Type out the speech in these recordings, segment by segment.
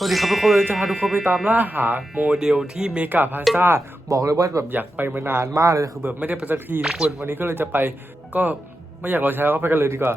สวัสดีครับทุกคนเลยจะพาทุกคนไปตามล่าหาโมเดลที่เมกาพาซาบอกเลยว่าแบบอยากไปมานานมากเลยคือแบบไม่ได้ไปสักทีทุกคนวันนี้ก็เลยจะไป ก็ไม่อยากรอช้าก็ไปกันเลยดีกว่า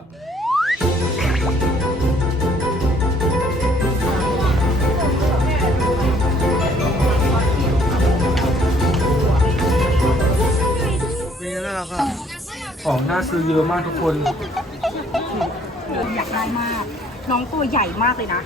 นี่น่ารักอะของน่าซื้อเยอะมากทุกคนอยากได้มาก น้องตัวใหญ่มากเลยนะ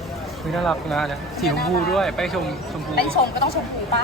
นี่น่ารักนะเนี่ยสีชมพูด้วยแป้งชมชมพูเป็นชมก็ต้องชมพูป่ะ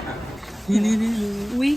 นี่นี่นี่อุ้ย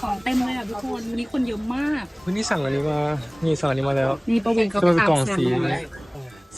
ของเต็มเลยอะทุกคนวันนี้คนเยอะมากวันนี้สั่งอันนี้มานี่สั่งอันนี้มาแล้วนี่ประวินก็จะเป็นกล่องตามสีแซมมา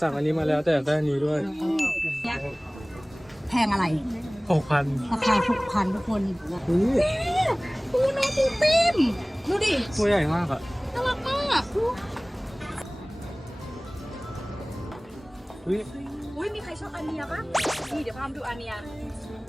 สั่งอันนี้มาแล้วแต่อยากได้อันนี้ด้วยเนี่ยแพงอะไรหกพันราคาหกพันทุกคนนี่ปูน้องปูปิ้มดูดิตัวใหญ่มากอะน่ารักมาก อุ้ยอุ้ยมีใครชอบอาเนียปะนี่เดี๋ยวพามาดูอาเนีย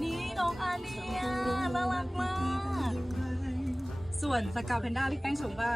นี่น้องอาเนียน่ารักมาก ส่วนสกาวเพนด้าที่แป้งชมว่า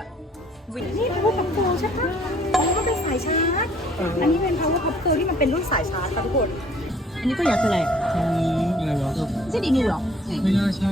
วินนี่ power cup girl ใช่ปะอ๋อมันเป็นสายชาร์จ อันนี้เป็น power cup girl ที่มันเป็นรุ่นสายชาร์จค่ะทุกคน อันนี้ตัวใหญ่คืออะไรอันนี้อะไรวะใช่ดีนิวเหรอ ไม่น่าใช่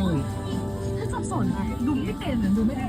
ถ้าสับสนอะดูไม่เป็นหรือดูไม่ได้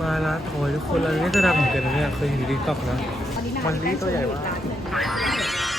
มาละโอ้ยทุกคนเรานี่จะดังเหมือนกันนะเนี่ยเคยเห็นในทิกตอกนะอันนี้มันนี่ตัวใหญ่มาก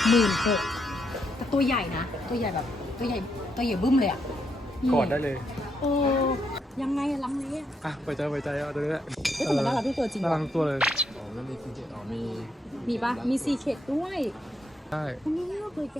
หมื่นหกแต่ตัวใหญ่นะ ตัวใหญ่แบบตัวใหญ่ตัวใหญ่บึ้มเลยอะกอดได้เลยโอ้ยังไงอะลังเลอะอะไปใจไปใจเอาตัวนี้แหละเอ้ยแต่มันน่ารักที่ตัวจริงน่ารัว่ะกทั้งตัวเลยอ๋อแล้วมีซีเจอ๋อมีมีปะมีซีเคดด้วยใช่อันนี้น่าเคยแก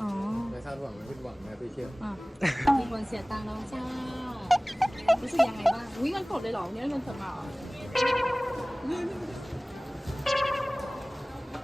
อ๋อไม่คาดหวังไม่ผิดหวังนะพี่เคียวอะมีคนเสียตังค์แล้วจ้ารู้สึกยังไงบ้างอุ้ยเงินสดเลยเหรอเนี่ยเงินสดมาเหรอ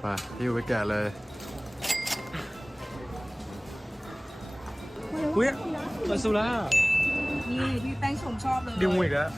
มาพี่ไปแกะเลยอุ้ยลาซูล่านี่พี่แป้งชมชอบเลยดิวอีกแล้ว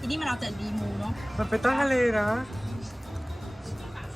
ทีนี้มันเอาแต่ดีมูเนาะมันเป็นต้าทะเลนะ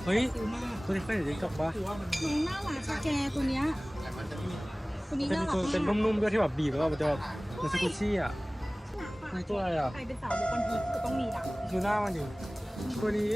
เฮ้ยซิวมากตัวนี้เคยเห็นติ๊กต็อกปะน้องน่ารักอะแกตัวเนี้ยตัวนี้เป็นน่ารักตัวเป็นมากนุ่มๆด้วยที่แบบบีบแล้วมันจะแบบเหมันสกุชชี่อะมันตัวอะไรอะใครเป็นสาวบุคคลฮีก็ต้องมีนะดูหน้ามันอยู่ ตัวนี้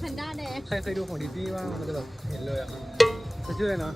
แพนด้าแดงใครเคยดูของดิสนีย์บ้างมันจะแบบเห็นเลยอะมันชื่ออะไรนะ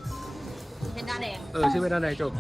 แพนด้าแดงเออชื่อเป็นด้านในจบ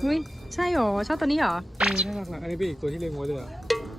เฮ้ยใช่หรอชอบตัวนี้หรอเออน่ารักนะอันนี้เป็นอีกตัวที่เลี้ยงไว้เลยอะ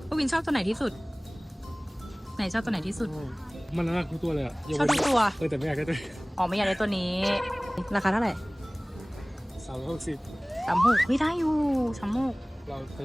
ปวินชอบตัวไหนที่สุด ไหนชอบตัวไหนที่สุด มันน่ารักทุกตัวเลยอะยชอบทุกตัว เออแต่ไม่อยากได้ตัวอ๋อไม่อยากได้ตัวนี้ ราคาเท่าไหร่สามร้อยหกสิบสามหกเฮ้ยได้อยู่สามหกเราจะ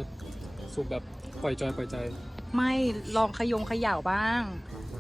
สูบแบบปล่อยจอยปล่อยใจ ไม่ลองขยงขย่าบ้าง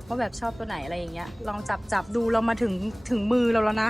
ว่าแบบชอบตัวไหนอะไรอย่างเงี้ย ลองจับจับดูเรามาถึงถึงมือเราแล้วนะ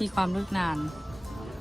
มีความลึกนาน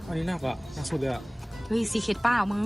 อันนี้หนักอะหนักสุดเลยอะเฮ้ยซีเคดเปล่ามึง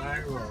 ได้หรอ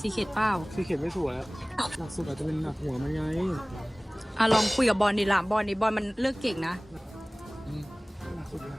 ซีเคดเปล่าคือเขียนไม่สวยอะหนักสุดอาจจะเป็นหนักหัวมันไงอะลองคุยกับบอลดิลามบอลดิบอลมันเลือกเก่งนะ หนักสุดเลย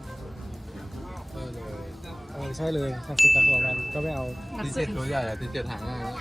เออเลยเออใช่เลยหนักสุดแต่หัวมันก็ไม่เอาซีเจ็ดตัวใหญ่อะซีเจ็ดหางง่ายนะ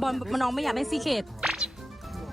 บอลมันน้องไม่อยากได้ซีเคด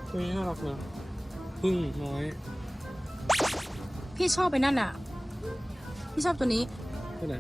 ตัวนี้น่ารักนะพึ่งน้อยพี่ชอบไปนั่นอะ พี่ชอบตัวนี้ตัวไหน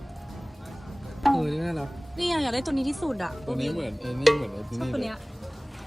เออนี่น่ารัก นี่อยากได้ตัวนี้ที่สุดอะตัวนี้เหมือนไอ้นี่เหมือนไอ้ที่ชอบนี่ตัวเนี้ย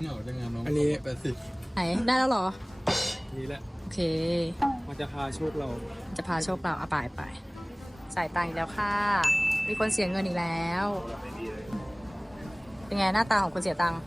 เหงาจังงานน้องอันนี้แปดสิบไหนได้แล้วเหรอ นี่แหละ โอเค มันจะพาโชคเรา จะพาโชคเราเอาไปไปจ่ายตังค์อีกแล้วค่ะ มีคนเสียเงินอีกแล้ว เป็นไงหน้าตาของคนเสียตังค์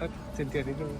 ก็เสียนเตือนนิดนึง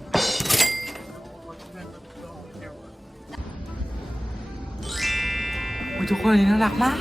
โอ้ยทุกคนอันนี้น่ารักมาก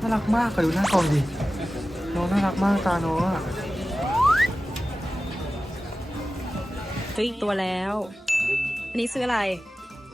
น่ารักมากก็ดูหน้ากล่องดิ น้องน่ารักมากตาน้องอะซื้ออีกตัวแล้ว อันนี้ซื้ออะไร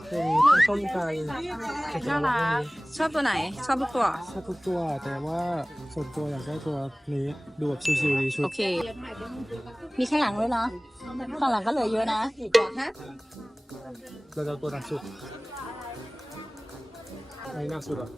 ตัวนี้ต้มไก่น่ารัก ชอบตัวไหน ชอบทุกตัว ชอบทุกตัว แต่ว่าส่วนตัวอยากได้ตัวนี้ดูแบบชิวๆดีชุด โอเค มีข้างหลังด้วยนะข้างหลังก็เหลือเยอะนะอีกว่าฮะเราจะเอาตัวหนักสุดอันนี้หนักสุดเหรอะ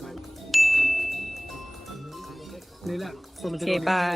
นี่แหละตัวมันจะโอเคบาย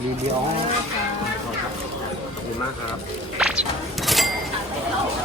ดีเดียวดีมากครับ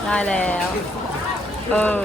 ได้แล้ว เออ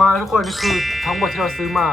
มาทุกคนนี่คือทั้งหมดที่เราซื้อมา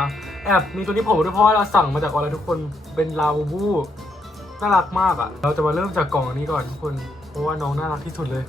แอบมีตัวนี้โผล่ด้วยเพราะว่าเราสั่งมาจากออนไลน์ทุกคนเป็นลาบูบูน่ารักมากอะ่ะ เราจะมาเริ่มจากกล่องอันนี้ก่อนทุกคน เพราะว่าน้องน่ารักที่สุดเลย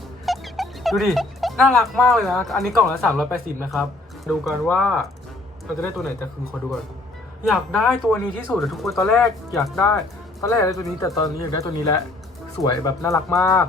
ดูดิ น่ารักมากเลยนะ อันนี้กล่องละสามร้อยแปดสิบนะครับ ดูกันว่าเราจะได้ตัวไหนแต่คือขอดูก่อน อยากได้ตัวนี้ที่สุดอะทุกคน ตอนแรกอยากได้ ตอนแรกอยากได้ตัวนี้แต่ตอนนี้อยากได้ตัวนี้แหละ สวยแบบน่ารักมาก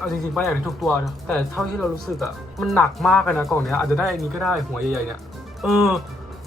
เอาจริงๆป้าอยากได้ทุกตัวนะ แต่เท่าที่เรารู้สึกอะมันหนักมากเลยนะกล่องเนี้ยอาจจะได้อันนี้ก็ได้หัวใหญ่ๆเนี่ย เออ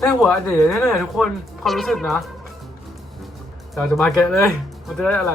ได้หัวใหญ่ๆแน่ๆทุกคนความรู้สึกนะเราจะมาแกะเลย มันจะได้อะไร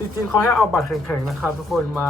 จริงๆเขาให้เอาบัตรแข็งๆนะครับทุกคนมา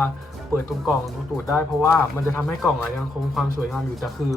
เปิดตรงกล่องตรงตูดได้เพราะว่ามันจะทำให้กล่องอะยังคงความสวยงามอยู่แต่คือ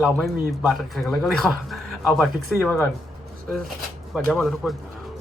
เราไม่มีบัตรแข็งแล้วก็เลยขอเอาบัตรพิกซี่มาก่อนบัตรย้ำหมดแล้วทุกคน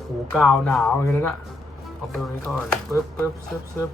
หูกาวหนาวอย่างนั้นนะเอาไปตรงนี้ก่อนปึ๊บปึ๊บซึบซึบ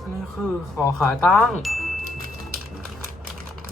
อันนี้คือขอขาตั้ง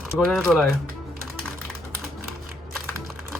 ทุกคนได้ตัวอะไร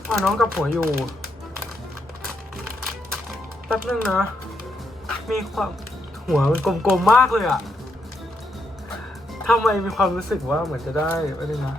อ่าน้องกับหัวอยู่แป๊บนึงนะ มีความหัวมันกลมๆมากเลยอะทำไมมีความรู้สึกว่าเหมือนจะได้ไม่ได้นะ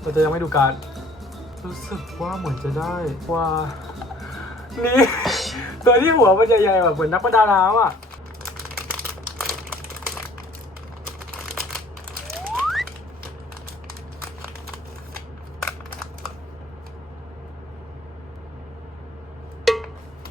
เราจะยังไม่ดูการดรู้สึกว่าเหมือนจะได้ว่า นี่ ตัวที่หัวมันใหญ่ๆแบบเหมือนนักประดาน้ำอะ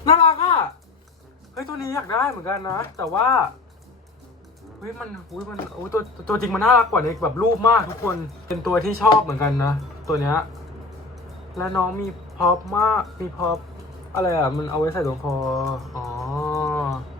น่ารักอะเฮ้ยตัวนี้อยากได้เห มือนกันนะ แต่ว่าเฮ้ยมันอุ้ยมันอุ้ยตัวตัวจริงมันน่ารักกว่าในแบบรูปมากทุกคนเป็นตัวที่ชอบเหมือนกันนะ ตัวเนี้ยและน้องมีพร็อพมากมีพร็อพอะไรอะ มันเอาไว้ใส่ตรงคออ๋อ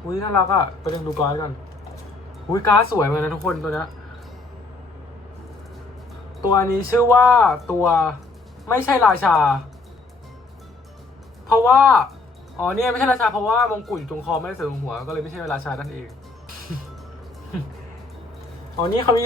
อุ้ยน่ารักอะไปเล่นดูการ์ดกันอุ้ยการ์ดสวยเหมือนกันนะทุกคนตัวเนี้ยตัวนี้ชื่อว่าตัวไม่ใช่ราชา เพราะว่า อ๋อเนี่ยไม่ใช่ราชาเพราะว่ามงกุฎอยู่ตรงคอไม่ได้ใส่ตรงหัวก็เลยไม่ใช่ราชานั่นเอง อ๋อนี่เขามี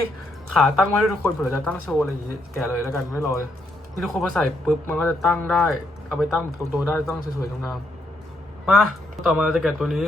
ขาตั้งไว้ด้วยทุกคนเผื่อจะตั้งโชว์อะไรอย่างงี้แกะเลยแล้วกันไม่รอเลยนี่ทุกคนพอใส่ปุ๊บมันก็จะตั้งได้ เอาไปตั้งแบบตรงๆได้ตั้งสวยๆตรงน้ำมาต่อมาเราจะแกะตัวนี้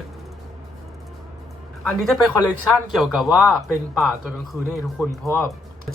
อันนี้จะเป็นคอลเลกชันเกี่ยวกับว่าเป็นป่าตัวกลางคืนนี่ทุกคนเพราะว่า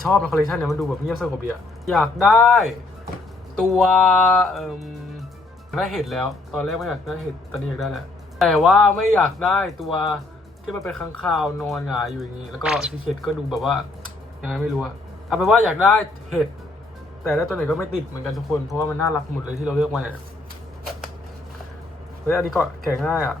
ชอบนคอลเลกชันเนี่ยมันดูแบบเงียบสงบดีอะอยากได้ตัวเอ่ม ได้เห็ดแล้ว ตอนแรกไม่อยากได้เห็ดตอนนี้อยากได้แหละแต่ว่าไม่อยากได้ตัวที่มันเป็นค้างคาวนอนหงายอยู่อย่างนี้ แล้วก็ซีเห็ดก็ดูแบบว่ายังไงไม่รู้อะเอาเป็นว่าอยากได้เห็ดแต่ได้ตัวไหนก็ไม่ติดเหมือนกันทุกคนเพราะว่ามันน่ารักหมดเลยที่เราเลือกมาเนี่ยเฮ้ยอันนี้ก็แกะง่ายอะ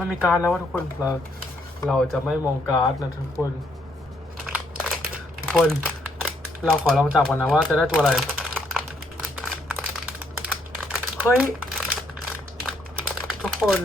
มันมีการแล้วว่าทุกคนเราเราจะไม่มองการ์ดนะทุกคน ทุกคน เราขอลองจับก่อนนะว่าจะได้ตัวอะไร เฮ้ย ทุกคน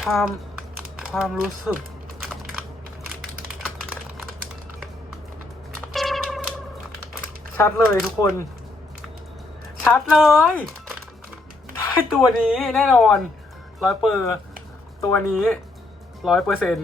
ความความรู้สึก ชัดเลยทุกคน ชัดเลยได้ตัวนี้แน่นอนร้อยเปอร์ตัวนี้ร้อยเปอร์เซ็น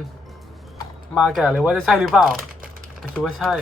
มาแก่เลยว่าจะใช่หรือเปล่าคิดว่าใช่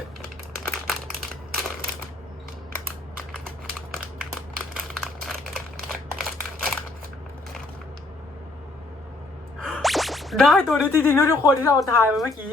ได้ตัวนี้จริงๆด้วยทุกคนที่เราทายมาเมื่อกี้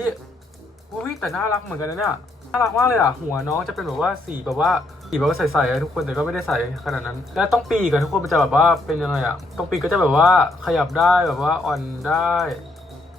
อุ้ยแต่น่ารักเหมือนกันนะเนี่ยน่ารักมากเลยอะหัวน้องจะเป็นแบบว่าสีแบบว่าสีแบบว่าใสๆอะทุกคนแต่ก็ไม่ได้ใสขนาดนั้น แล้วต้องปีกอะทุกคนมันจะแบบว่าเป็นยังไงอะต้องปีกก็จะแบบว่าขยับได้แบบว่าอ่อนได้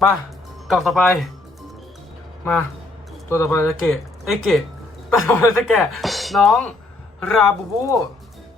ไปกล่องต่อไป มา ตัวต่อไปจะเกะเอยเกะตัวต่อไปจะแกะน้องราบูบู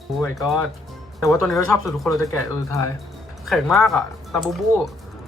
โอ้ยก็แต่ว่าตัวนี้เราชอบสุดทุกคนเราจะแกะตัวสุดท้ายแข็งมากอะราบูบู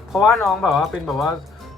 เพราะว่าน้องแบบว่าเป็นแบบว่า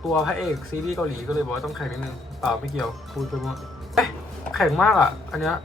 ตัวพระเอกซีรีส์เกาหลีก็เลยบอกว่าต้องแข่งนิดนึงเปล่าไม่เกี่ยวพูดไปหมดเอ๊ะแข่งมากอะ อันเนี้ย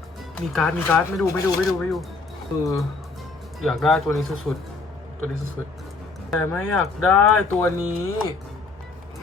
มีการ์ดมีการ์ดไม่ดูไม่ดูไม่ดูไม่ดูคืออยากได้ตัวนี้สุดๆตัวนี้สุดๆแต่ไม่อยากได้ตัวนี้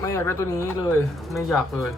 ไม่อยากได้ตัวนี้เลย ไม่อยากเลย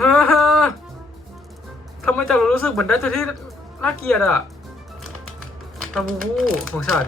ฮ่าฮ่าทำไมจังรู้สึกเหมือนได้ตัวที่น่าเกลียดอะ ตาบูบูของฉัน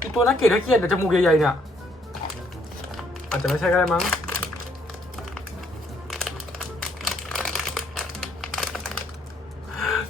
อีตัวนักเกลียดน่าเกลียดแต่จมูกใหญ่ๆเนี่ย อาจจะไม่ใช่ก็ได้มั้ง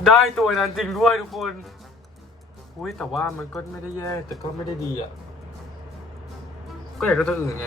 ได้ตัวนั้นจริงด้วยทุกคน อุ้ยแต่ว่ามันก็ไม่ได้แย่แต่ก็ไม่ได้ดีอะ ก็อยากได้ตัวอื่นไง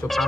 จบปะ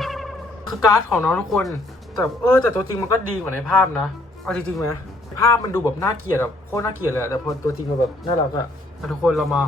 คือการ์ดของน้องทุกคน แต่เออแต่ตัวจริงมันก็ดีกว่าในภาพนะ เอาจริงๆไหม ภาพมันดูแบบน่าเกลียดแบบโคตรน่าเกลียดเลยอะแต่พอตัวจริงมันแบบน่ารักอะอะทุกคนเรามา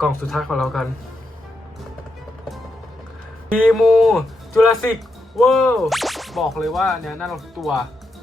กล่องสุดท้ายของเรากันดีมูจูราสิกเวิลด์บอกเลยว่าเนี่ยน่ารักทุกตัว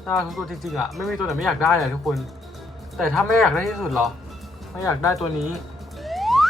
น่ารักทุกตัวจริงๆอะไม่มีตัวไหนไม่อยากได้เลยทุกคน แต่ถ้าไม่อยากได้ที่สุดเหรอ ไม่อยากได้ตัวนี้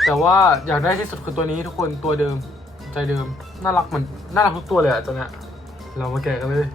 แต่ว่าอยากได้ที่สุดคือตัวนี้ทุกคนตัวเดิมใจเดิมน่ารักเหมือนน่ารักทุกตัวเลยอะตัวเนี้ยเรามาแกะกันเลย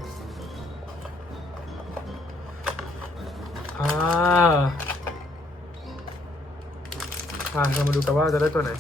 อ่าอ่าเรามาดูกันว่าจะได้ตัวไหน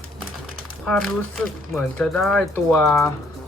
ความรู้สึกเหมือนจะได้ตัว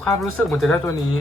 ความรู้สึกเหมือนจะได้ตัวนี้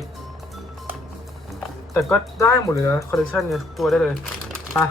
แต่ก็ได้หมดเลยนะคอลเลคชันเนี่ยตัวได้เลยอะ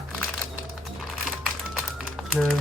หนึ่ง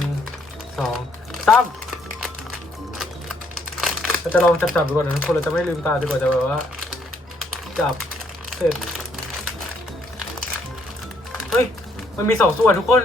สองสามเราจะลองจับจับดูก่อนนะทุกคนเราจะไม่ลืมตาดีกว่าจะแบบว่า จับเสร็จ มันมีสองส่วนทุกคน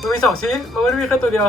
มันมีสองชิ้น มันไม่ได้มีแค่ตัวเดียว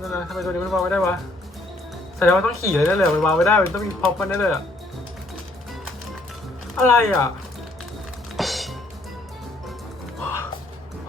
นั่นนะทำไมตัวนี้มันวางไม่ได้วะแสดงว่าต้องขี่เลยได้เลยมันวางไม่ได้ มันต้องมีพ็อปมันได้เลยอะอะไรอะ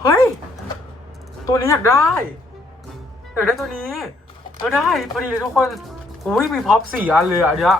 เฮ้ย ตัวนี้อยากได้ อยากได้ตัวนี้แล้วได้พอดีเลยทุกคนอุ้ยมีพ็อปสี่อันเลยอะเนี้ย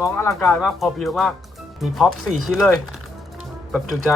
น้องอลังการมากพ็อปเยอะมาก มีพ็อปสี่ชิ้นเลย แบบจุใจ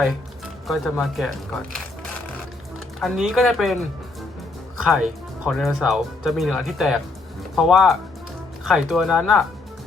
ก็จะมาแกะก่อน อันนี้ก็จะเป็นไข่ของไดโนเสาร์จะมีหนึ่งอันที่แตก เพราะว่าไข่ตัวนั้นอะ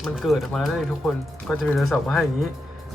มันเกิดออกมาแล้วนั่นเองทุกคนก็จะมีไดโนเสาร์มาให้อย่างนี้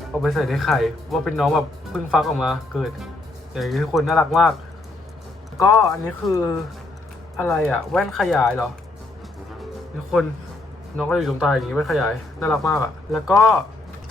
เอาไปใส่ในไข่ ว่าเป็นน้องแบบเพิ่งฟักออกมาเกิด อย่างนี้ทุกคนน่ารักมาก ก็อันนี้คืออะไรอะ แว่นขยายเหรอทุกคนน้องก็อยู่ตรงตาอย่างนี้แว่นขยายน่ารักมากอะ แล้วก็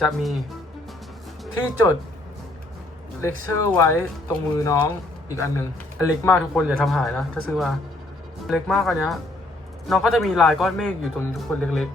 จะมีที่จด เลคเชอร์ไว้ตรงมือน้องอีกอันหนึ่งอันเล็กมากทุกคนอย่าทำหายนะ ถ้าซื้อมาเล็กมากอันเนี้ยน้องก็จะมีลายก้อนเมฆอยู่ตรงนี้ทุกคนเล็ก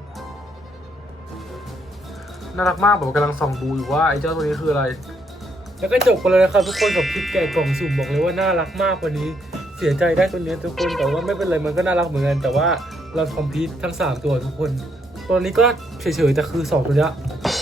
ๆน่ารักมากแบบกำลังส่องดูอยู่ว่าไอ้เจ้าตัวนี้คืออะไร แล้วก็จบไปเลยนะครับทุกคนกับคลิปแกะกล่องสุ่มบอกเลยว่าน่ารักมากวันนี้เสียใจได้ตัวนี้ทุกคนแต่ว่าไม่เป็นไรมันก็น่ารักเหมือนกัน แต่ว่าเราคอมพิวทั้ง 3 ตัวทุกคน ตัวนี้ก็เฉยๆแต่คือ 2 ตัวเนี้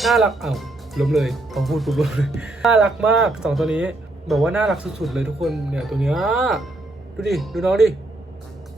น่ารักอ้าว ล้มเลยพอพูดปุ๊บล้มเลยน่ารักมาก2ตัวนี้แบบว่าน่ารักสุดๆเลยทุกคนเนี่ยตัวเนี้ยดูดิดูน้องดิ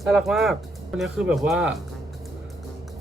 น่ารักมากตัวนี้คือแบบว่า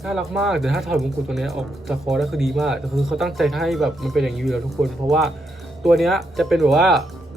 น่ารักมากแต่ถ้าถอดมงกุฎตัวนี้ออกจากคอได้คือดีมากแต่คือเขาตั้งใจให้แบบมันเป็นอย่างนี้อยู่แล้วทุกคน เพราะว่าตัวเนี้ยจะเป็นแบบว่า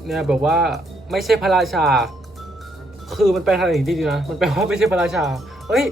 เนี่ยแบบว่าไม่ใช่พระราชา คือมันแปลทางอย่างนี้ดีนะมันแปลว่าไม่ใช่พระราชาเฮ้ย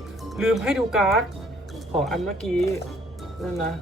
ลืมให้ดูการ์ดของอันเมื่อกี้นั่นนะ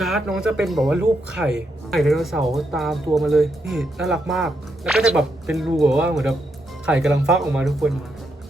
การ์ดน้องจะเป็นแบบว่ารูปไข่ไข่ไดโนเสาร์ตามตัวมาเลยนี่น่ารักมาก แล้วก็จะแบบเป็นรูแบบว่าเหมือนแบบไข่กำลังฟักออกมาทุกคน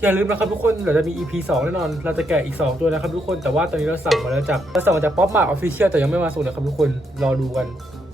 อย่าลืมนะครับทุกคนเดี๋ยวจะมี EP 2แน่นอน เราจะแกะอีก 2 ตัวนะครับทุกคนแต่ว่าตอนนี้เราสั่งมาแล้วจากเราสั่งมาจากป๊อปมาออฟฟิเชียลแต่ยังไม่มาส่งนะครับทุกคนรอดูกัน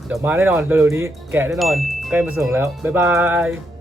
เดี๋ยวมาแน่นอนเร็วๆนี้แกะแน่นอนใกล้มาส่งแล้วบ๊ายบาย